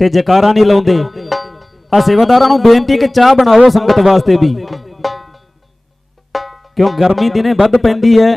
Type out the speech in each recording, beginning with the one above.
ਤੇ ਜਕਾਰਾ ਨਹੀਂ ਲਾਉਂਦੇ। ਆ ਸੇਵਾਦਾਰਾਂ ਨੂੰ ਬੇਨਤੀ ਕਿ ਚਾਹ ਬਣਾਓ ਸੰਗਤ ਵਾਸਤੇ ਵੀ। ਕਿਉਂ ਗਰਮੀ ਦਿਨੇ ਵੱਧ ਪੈਂਦੀ ਹੈ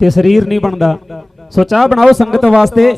ਤੇ ਸਰੀਰ ਨਹੀਂ ਬਣਦਾ। ਸੋ ਚਾਹ ਬਣਾਓ ਸੰਗਤ ਵਾਸਤੇ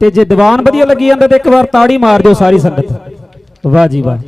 ਤੇ ਜੇ ਦੀਵਾਨ ਵਧੀਆ ਲੱਗੀ ਜਾਂਦਾ ਤੇ ਇੱਕ ਵਾਰ ਤਾੜੀ ਮਾਰ ਦਿਓ ਸਾਰੀ ਸੰਗਤ। ਵਾਹ ਜੀ ਵਾਹ।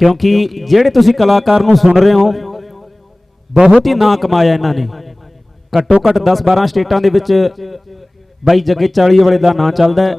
ਕਿਉਂਕਿ ਜਿਹੜੇ ਤੁਸੀਂ ਕਲਾਕਾਰ ਨੂੰ ਸੁਣ ਰਹੇ ਹੋ, ਬਹੁਤ ਹੀ ਨਾਂ ਕਮਾਇਆ ਇਹਨਾਂ ਨੇ। ਘੱਟੋ ਘੱਟ 10 12 ਸਟੇਟਾਂ ਦੇ ਵਿੱਚ ਬਾਈ ਜੱਗੇ ਚਾਲੀ ਵਾਲੇ ਦਾ ਨਾਂ ਚੱਲਦਾ ਹੈ।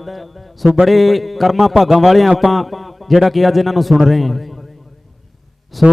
ਸੋ ਬੜੇ ਕਰਮਾਂ ਭਾਗਾਂ ਵਾਲੇ ਆ ਆਪਾਂ, ਜਿਹੜਾ ਕਿ ਅੱਜ ਇਹਨਾਂ ਨੂੰ ਸੁਣ ਰਹੇ ਹਾਂ। ਸੋ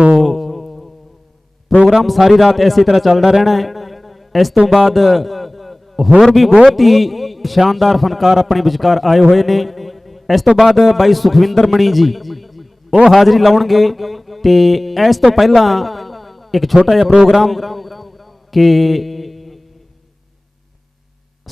ਪ੍ਰੋਗਰਾਮ ਸਾਰੀ ਰਾਤ ਇਸੇ ਤਰ੍ਹਾਂ ਚੱਲਦਾ ਰਹਿਣਾ ਹੈ। ਇਸ ਤੋਂ ਬਾਅਦ ਹੋਰ ਵੀ ਬਹੁਤ ਹੀ ਸ਼ਾਨਦਾਰ ਫਨਕਾਰ ਆਪਣੇ ਵਿਚਕਾਰ ਆਏ ਹੋਏ ਨੇ। ਇਸ ਤੋਂ ਬਾਅਦ ਬਾਈ ਸੁਖਵਿੰਦਰ ਮਣੀ ਜੀ, ਉਹ ਹਾਜ਼ਰੀ ਲਾਉਣਗੇ ਤੇ ਇਸ ਤੋਂ ਪਹਿਲਾਂ ਇੱਕ ਛੋਟਾ ਜਿਹਾ ਪ੍ਰੋਗਰਾਮ ਕਿ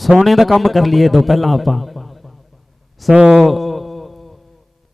ਸੋਨੇ ਦਾ ਕੰਮ ਕਰ ਲਈਏ ਤੋਂ ਪਹਿਲਾਂ ਆਪਾਂ। ਸੋ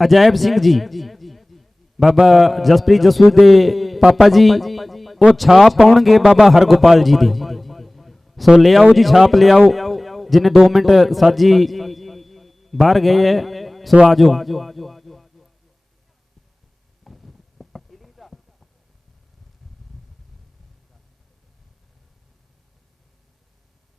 ਅਜਾਇਬ ਸਿੰਘ ਜੀ, ਬਾਬਾ ਜਸਪ੍ਰੀਤ ਜਸੂ ਦੇ ਪਾਪਾ ਜੀ, ਉਹ ਛਾਪ ਪਾਉਣਗੇ ਬਾਬਾ ਹਰਗੋਪਾਲ ਜੀ ਦੀ। ਸੋ ਲਿਆਓ ਜੀ, ਛਾਪ ਲਿਆਓ ਜਿੰਨੇ 2 ਮਿੰਟ ਸਾਜੀ ਬਾਹਰ ਗਏ ਐ, ਸੋ ਆਜੋ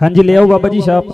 ਹਾਂਜੀ ਲਿਆਓ ਬਾਬਾ ਜੀ ਛਾਪ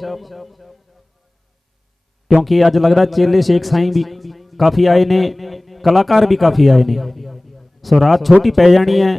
ਕਿਉਂਕਿ ਅੱਜ ਲੱਗਦਾ ਚੇਲੇ ਸ਼ੇਖ ਸਾਈਂ ਵੀ ਕਾਫੀ ਆਏ ਨੇ ਕਲਾਕਾਰ ਵੀ ਕਾਫੀ ਆਏ ਨੇ ਸੋ ਰਾਤ ਛੋਟੀ ਪੈ ਜਾਣੀ ਹੈ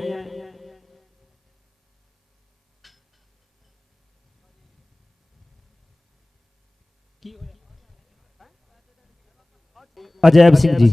ਅਜੈਬ ਸਿੰਘ ਜੀ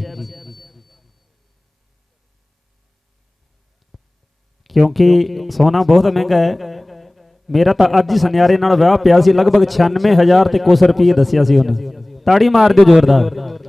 ਕਿਉਂਕਿ ਸੋਨਾ ਬਹੁਤ ਮਹਿੰਗਾ ਹੈ ਮੇਰਾ ਤਾਂ ਅੱਜ ਹੀ ਸੁਨਿਆਰੇ ਨਾਲ ਵਿਆਹ ਪਿਆ ਸੀ, ਲਗਭਗ 96000 ਤੇ ਕੁਛ ਰੁਪਏ ਦੱਸਿਆ ਸੀ ਉਹਨੇ। ਤਾੜੀ ਮਾਰ ਦਿਓ ਜ਼ੋਰਦਾਰ।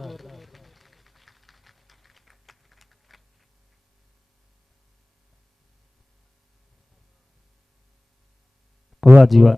ਵਾਹ ਜੀ ਵਾਹ।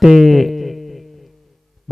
ਤੇ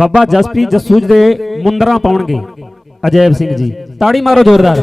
ਬਾਬਾ ਜਸਪ੍ਰੀਤ ਜਸੂਜ ਦੇ ਮੁੰਦਰਾ ਪਾਉਣਗੇ। ਅਜੈਬ ਸਿੰਘ ਜੀ ਤਾੜੀ ਮਾਰੋ ਜ਼ੋਰਦਾਰ।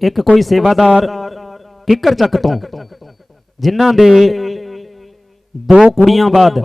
ਇੱਕ ਕੋਈ ਸੇਵਾਦਾਰ ਕਿੱਕਰ ਚੱਕ ਤੋਂ, ਜਿਨ੍ਹਾਂ ਦੇ ਦੋ ਕੁੜੀਆਂ ਬਾਅਦ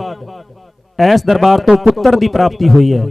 ਇਸ ਦਰਬਾਰ ਤੋਂ ਪੁੱਤਰ ਦੀ ਪ੍ਰਾਪਤੀ ਹੋਈ ਹੈ।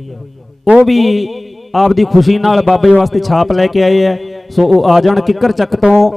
ਉਹ ਵੀ ਆਪਦੀ ਖੁਸ਼ੀ ਨਾਲ ਬਾਬੇ ਵਾਸਤੇ ਛਾਪ ਲੈ ਕੇ ਆਏ ਹੈ। ਸੋ ਉਹ ਆ ਜਾਣ ਕਿੱਕਰ ਚੱਕ ਤੋਂ,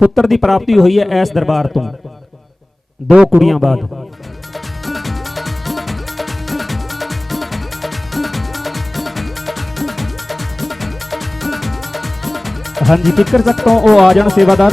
ਪੁੱਤਰ ਦੀ ਪ੍ਰਾਪਤੀ ਹੋਈ ਹੈ ਇਸ ਦਰਬਾਰ ਤੋਂ, ਦੋ ਕੁੜੀਆਂ ਬਾਅਦ। ਹਾਂਜੀ ਕਿੱਕਰ ਚੱਕ ਤੋਂ ਉਹ ਆ ਜਾਣ ਸੇਵਾਦਾਰ।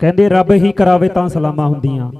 ਕਹਿੰਦੇ ਰੱਬ ਹੀ ਕਰਾਵੇ ਤਾਂ ਸਲਾਮਾਂ ਹੁੰਦੀਆਂ।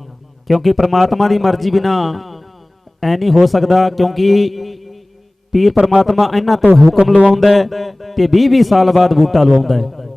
ਕਿਉਂਕਿ ਪ੍ਰਮਾਤਮਾ ਦੀ ਮਰਜ਼ੀ ਬਿਨਾ ਐ ਨਹੀਂ ਹੋ ਸਕਦਾ, ਕਿਉਂਕਿ ਪੀਰ ਪ੍ਰਮਾਤਮਾ ਇਹਨਾਂ ਤੋਂ ਹੁਕਮ ਲਵਾਉਂਦਾ ਹੈ ਤੇ 20 20 ਸਾਲ ਬਾਅਦ ਬੂਟਾ ਲਵਾਉਂਦਾ ਹੈ।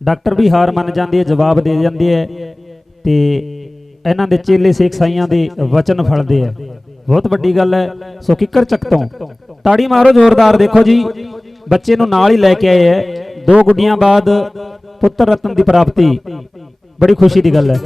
ਡਾਕਟਰ ਵੀ ਹਾਰ ਮੰਨ ਜਾਂਦੇ ਆ, ਜਵਾਬ ਦੇ ਜਾਂਦੇ ਆ ਤੇ ਇਹਨਾਂ ਦੇ ਚੇਲੇ ਸੇਖ ਸਾਈਆਂ ਦੇ ਵਚਨ ਫਲਦੇ ਆ। ਬਹੁਤ ਵੱਡੀ ਗੱਲ ਹੈ। ਸੋ ਕਿੱਕਰ ਚੱਕ ਤੋਂ। ਤਾੜੀ ਮਾਰੋ, ਜ਼ੋਰਦਾਰ ਦੇਖੋ ਜੀ। ਬੱਚੇ ਨੂੰ ਨਾਲ ਹੀ ਲੈ ਕੇ ਆਏ ਐ ਦੋ ਗੁੱਡੀਆਂ ਬਾਅਦ ਪੁੱਤਰ ਰਤਨ ਦੀ ਪ੍ਰਾਪਤੀ। ਬੜੀ ਖੁਸ਼ੀ ਦੀ ਗੱਲ ਹੈ।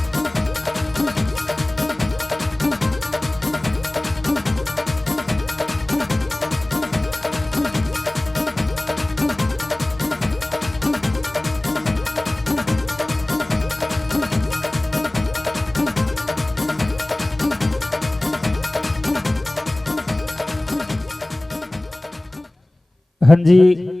ਹਾਂਜੀ।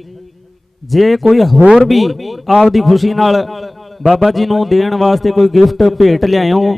ਜੇ ਕੋਈ ਹੋਰ ਵੀ ਆਪਦੀ ਖੁਸ਼ੀ ਨਾਲ ਬਾਬਾ ਜੀ ਨੂੰ ਦੇਣ ਵਾਸਤੇ ਕੋਈ ਗਿਫਟ ਭੇਟ ਲਿਆਇਓ,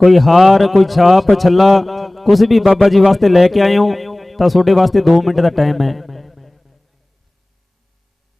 ਕੋਈ ਹਾਰ, ਕੋਈ ਛਾਪ, ਛੱਲਾ ਕੁਝ ਵੀ ਬਾਬਾ ਜੀ ਵਾਸਤੇ ਲੈ ਕੇ ਆਇਓ, ਤਾਂ ਤੁਹਾਡੇ ਵਾਸਤੇ 2 ਮਿੰਟ ਦਾ ਟਾਈਮ ਹੈ।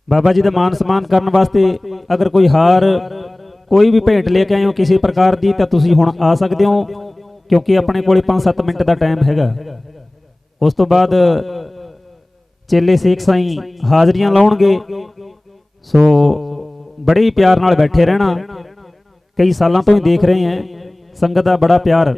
ਬਾਬਾ ਜੀ ਦਾ ਮਾਨ ਸਨਮਾਨ ਕਰਨ ਵਾਸਤੇ ਅਗਰ ਕੋਈ ਹਾਰ, ਕੋਈ ਵੀ ਭੇਟ ਲੈ ਕੇ ਆਇਓ ਕਿਸੇ ਪ੍ਰਕਾਰ ਦੀ, ਤਾਂ ਤੁਸੀਂ ਹੁਣ ਆ ਸਕਦੇ ਹੋ, ਕਿਉਂਕਿ ਆਪਣੇ ਕੋਲੇ 5-7 ਮਿੰਟ ਦਾ ਟਾਈਮ ਹੈਗਾ। ਉਸ ਤੋਂ ਬਾਅਦ ਚੇਲੇ ਸੇਖ ਸਾਈ ਹਾਜ਼ਰੀਆਂ ਲਾਉਣਗੇ। ਸੋ ਬੜੇ ਹੀ ਪਿਆਰ ਨਾਲ ਬੈਠੇ ਰਹਿਣਾ। ਕਈ ਸਾਲਾਂ ਤੋਂ ਹੀ ਦੇਖ ਰਹੇ ਹਾਂ। ਸੰਗਤ ਦਾ ਬੜਾ ਪਿਆਰ।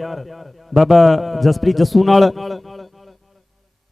ਬਾਬਾ ਜਸਪ੍ਰੀਤ ਜੱਸੂ ਨਾਲ।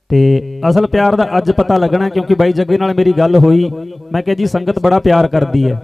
ਤੇ ਅਸਲ ਪਿਆਰ ਦਾ ਅੱਜ ਪਤਾ ਲੱਗਣਾ ਕਿਉਂਕਿ ਬਾਈ ਜੱਗੇ ਨਾਲ ਮੇਰੀ ਗੱਲ ਹੋਈ। ਮੈਂ ਕਿਹਾ ਜੀ, ਸੰਗਤ ਬੜਾ ਪਿਆਰ ਕਰਦੀ ਹੈ।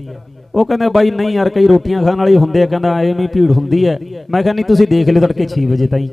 ਉਹ ਕਹਿੰਦੇ ਬਾਈ ਨਹੀਂ ਯਾਰ, ਕਈ ਰੋਟੀਆਂ ਖਾਣ ਵਾਲੇ ਹੁੰਦੇ ਆ, ਕਹਿੰਦਾ ਐਵੇਂ ਭੀੜ ਹੁੰਦੀ ਹੈ। ਮੈਂ ਕਿਹਾ, ਨਹੀਂ, ਤੁਸੀਂ ਦੇਖ ਲਿਓ ਤੜਕੇ 6 ਵਜੇ ਤਾਈਂ।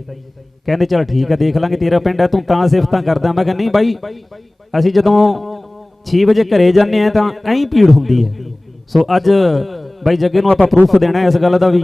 ਕਹਿੰਦੇ, ਚਲ ਠੀਕ ਹੈ ਦੇਖ ਲਾਂਗੇ, ਤੇਰਾ ਪਿੰਡ ਹੈ, ਤੂੰ ਤਾਂ ਸਿਫਤਾਂ ਕਰਦਾ। ਮੈਂ ਕਿਹਾ, ਨਹੀਂ ਬਾਈ, ਅਸੀਂ ਜਦੋਂ 6 ਵਜੇ ਘਰੇ ਜਾਂਦੇ ਆ ਤਾਂ ਐਂ ਭੀੜ ਹੁੰਦੀ ਹੈ। ਸੋ ਅੱਜ ਬਾਈ ਜੱਗੇ ਨੂੰ ਆਪਾਂ ਪ੍ਰੂਫ ਦੇਣਾ ਇਸ ਗੱਲ ਦਾ ਵੀ,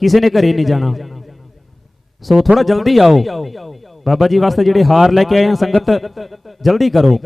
ਕਿਸੇ ਨੇ ਘਰੇ ਨਹੀਂ ਜਾਣਾ। ਸੋ ਥੋੜਾ ਜਲਦੀ ਆਓ। ਬਾਬਾ ਜੀ ਵਾਸਤੇ ਜਿਹੜੇ ਹਾਰ ਲੈ ਕੇ ਆਏ ਆ ਸੰਗਤ, ਜਲਦੀ ਕਰੋ।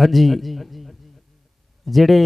ਹਾਂਜੀ। ਜਿਹੜੇ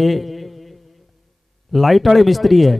ਲਾਈਟ ਵਾਲੇ ਮਿਸਤਰੀ ਹੈ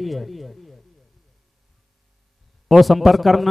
ਉਹ ਸੰਪਰਕ ਕਰਨ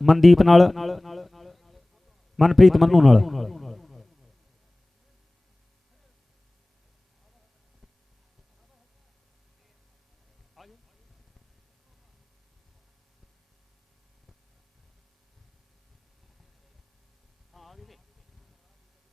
ਮਨਦੀਪ ਨਾਲ ਮਨਪ੍ਰੀਤ ਮੰਨੂ ਨਾਲ।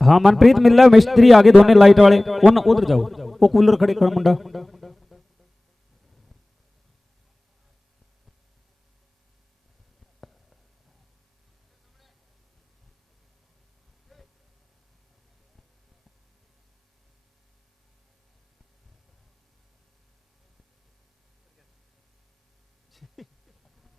ਹਾਂ ਮਨਪ੍ਰੀਤ ਮਿਲ ਮਿਸਤਰੀ ਆ ਗਏ ਦੋਨੇ ਲਾਈਟ ਵਾਲੇ ਉਹਨਾਂ ਉਧਰ ਜਾਓ ਉਹ ਕੂਲਰ ਖੜੇ ਖੜਾ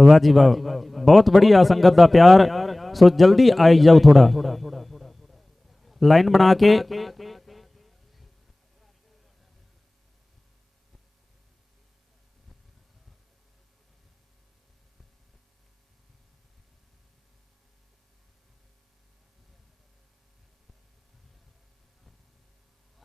ਮੁੰਡਾ ਵਾਹ ਜੀ ਵਾਹ ਬਹੁਤ ਬੜੀਆ ਸੰਗਤ ਦਾ ਪਿਆਰ ਸੋ ਜਲਦੀ ਆਈ ਜਾਓ ਥੋੜਾ ਲਾਈਨ ਬਣਾ ਕੇ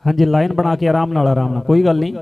ਹਾਂਜੀ ਲਾਈਨ ਬਣਾ ਕੇ ਆਰਾਮ ਨਾਲ ਆਰਾਮ ਨਾਲ ਕੋਈ ਗੱਲ ਨਹੀਂ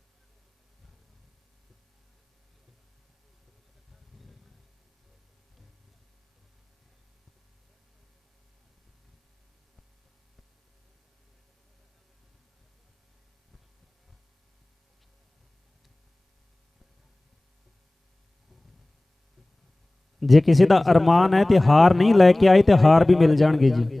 ਜੇ ਕਿਸੇ ਦਾ ਅਰਮਾਨ ਹੈ ਤੇ ਹਾਰ ਨਹੀਂ ਲੈ ਕੇ ਆਏ ਤੇ ਹਾਰ ਵੀ ਮਿਲ ਜਾਣਗੇ ਜੀ।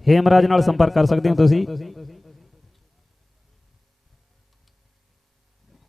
ਹੇਮਰਾਜ ਨਾਲ ਸੰਪਰਕ ਕਰ ਸਕਦੇ ਹੋ ਤੁਸੀਂ?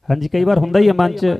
ਹਾਂਜੀ, ਕਈ ਵਾਰ ਹੁੰਦਾ ਹੀ ਹੈ ਮਨ 'ਚ,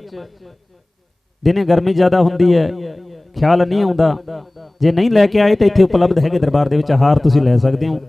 ਦਿਨੇ ਗਰਮੀ ਜ਼ਿਆਦਾ ਹੁੰਦੀ ਹੈ, ਖਿਆਲ ਨਹੀਂ ਆਉਂਦਾ। ਜੇ ਨਹੀਂ ਲੈ ਕੇ ਆਏ ਤਾਂ ਇੱਥੇ ਉਪਲਬਧ ਹੈਗੇ ਦਰਬਾਰ ਦੇ ਵਿੱਚ ਹਾਰ ਤੁਸੀਂ ਲੈ ਸਕਦੇ ਹੋ।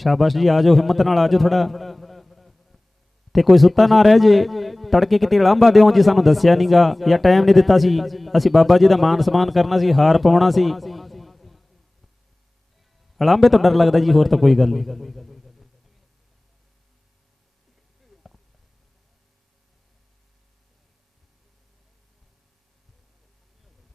ਸ਼ਾਬਾਸ਼ ਜੀ, ਆਜੋ, ਹਿੰਮਤ ਨਾਲ ਆਜੋ ਥੋੜਾ ਤੇ ਕੋਈ ਸੁੱਤਾ ਨਾ ਰਹਿ ਜੇ, ਤੜਕੇ ਕਿਤੇ ਲਾਂਭਾ ਦਿਓ ਜੀ, ਸਾਨੂੰ ਦੱਸਿਆ ਨਹੀਂਗਾ ਜਾਂ ਟਾਈਮ ਨਹੀਂ ਦਿੱਤਾ ਸੀ। ਅਸੀਂ ਬਾਬਾ ਜੀ ਦਾ ਮਾਨ ਸਨਮਾਨ ਕਰਨਾ ਸੀ, ਹਾਰ ਪਾਉਣਾ ਸੀ। ਲਾਂਭੇ ਤੋਂ ਡਰ ਲੱਗਦਾ ਜੀ, ਹੋਰ ਤਾਂ ਕੋਈ ਗੱਲ ਨਹੀਂ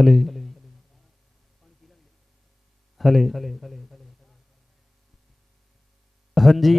ਹਲੇ। ਹਲੇ। ਹਾਂਜੀ।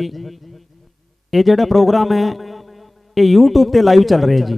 ਇਹ ਜਿਹੜਾ ਪ੍ਰੋਗਰਾਮ ਹੈ, ਇਹ YouTube ਤੇ ਲਾਈਵ ਚੱਲ ਰਿਹਾ ਜੀ।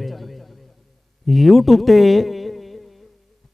YouTube ਤੇ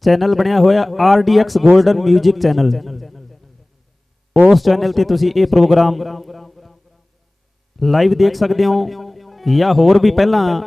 ਚੈਨਲ ਬਣਿਆ ਹੋਇਆ RDX 골ਡਨ 뮤직 ਚੈਨਲ ਉਸ ਚੈਨਲ ਤੇ ਤੁਸੀਂ ਇਹ ਪ੍ਰੋਗਰਾਮ ਲਾਈਵ ਦੇਖ ਸਕਦੇ ਹੋ। ਜਾਂ ਹੋਰ ਵੀ ਪਹਿਲਾਂ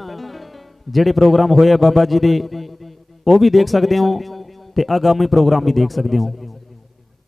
ਜਿਹੜੇ ਪ੍ਰੋਗਰਾਮ ਹੋਏ ਆ ਬਾਬਾ ਜੀ ਦੇ ਉਹ ਵੀ ਦੇਖ ਸਕਦੇ ਹੋ ਤੇ ਆਗਾਮੀ ਪ੍ਰੋਗਰਾਮ ਵੀ ਦੇਖ ਸਕਦੇ ਹੋ।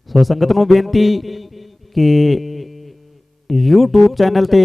ਸੋ ਸੰਗਤ ਨੂੰ ਬੇਨਤੀ ਕਿ YouTube ਚੈਨਲ ਤੇ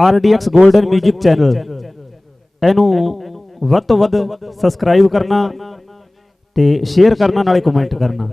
RDX 골ਡਨ 뮤직 ਚੈਨਲ, ਇਹਨੂੰ ਵੱਧ ਤੋਂ ਵੱਧ ਸਬਸਕ੍ਰਾਈਬ ਕਰਨਾ ਤੇ ਸ਼ੇਅਰ ਕਰਨਾ, ਨਾਲੇ ਕਮੈਂਟ ਕਰਨਾ।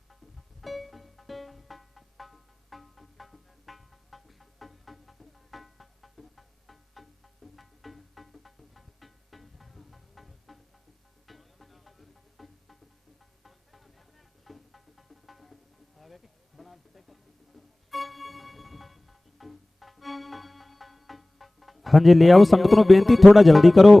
ਹਾਂਜੀ ਲਿਆਓ ਸੰਗਤ ਨੂੰ ਬੇਨਤੀ ਥੋੜਾ ਜਲਦੀ ਕਰੋ,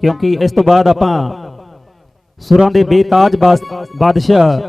ਕਿਉਂਕਿ ਇਸ ਤੋਂ ਬਾਅਦ ਆਪਾਂ ਸੁਰਾਂ ਦੇ ਬੇਤਾਜ ਬਾਦਸ਼ਾਹ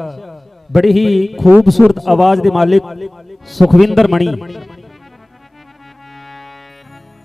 ਬੜੀ ਹੀ ਖੂਬਸੂਰਤ ਆਵਾਜ਼ ਦੇ ਮਾਲਿਕ ਸੁਖਵਿੰਦਰ ਮਣੀ।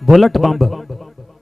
ਬੁਲਟ ਬੰਬ,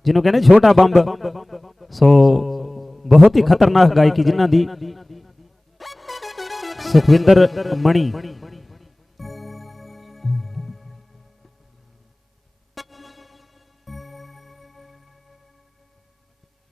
ਜਿਹਨੂੰ ਕਹਿੰਦੇ ਛੋਟਾ ਬੰਬ। ਸੋ ਬਹੁਤ ਹੀ ਖਤਰਨਾਕ ਗਾਇਕੀ ਜਿਨ੍ਹਾਂ ਦੀ ਸੁਖਵਿੰਦਰ ਮਣੀ।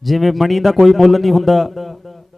ਜਿਵੇਂ ਮਣੀ ਦਾ ਕੋਈ ਮੁੱਲ ਨਹੀਂ ਹੁੰਦਾ,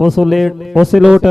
ਉਸ ਵੇਲੇ, ਉਸੇ ਲੋਟ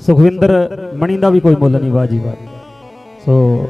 ਸੁਖਵਿੰਦਰ ਮਣੀ ਦਾ ਵੀ ਕੋਈ ਮੁੱਲ ਨਹੀਂ ਬਾਜੀ ਵਾਹ। ਸੋ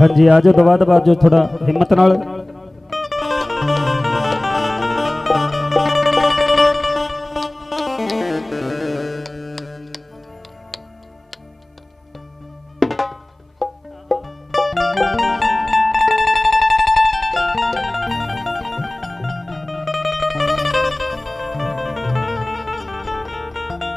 ਹਾਂਜੀ ਆਜੋ ਦਵਾ ਦਵਾ ਜੋ ਥੋੜਾ ਹਿੰਮਤ ਨਾਲ।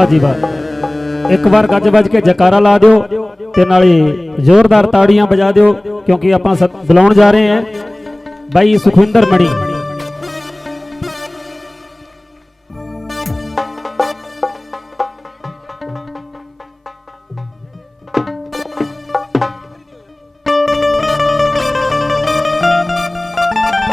ਵਾਹ ਜੀ ਵਾਹ। ਇੱਕ ਵਾਰ ਗੱਜ ਵੱਜ ਕੇ ਜਕਾਰਾ ਲਾ ਦਿਓ ਤੇ ਨਾਲੇ ਜ਼ੋਰਦਾਰ ਤਾੜੀਆਂ ਵਜਾ ਦਿਓ ਕਿਉਂਕਿ ਆਪਾਂ ਸਤ- ਬੁਲਾਉਣ ਜਾ ਰਹੇ ਹਾਂ ਬਾਈ ਸੁਖਵਿੰਦਰ ਮਣੀ।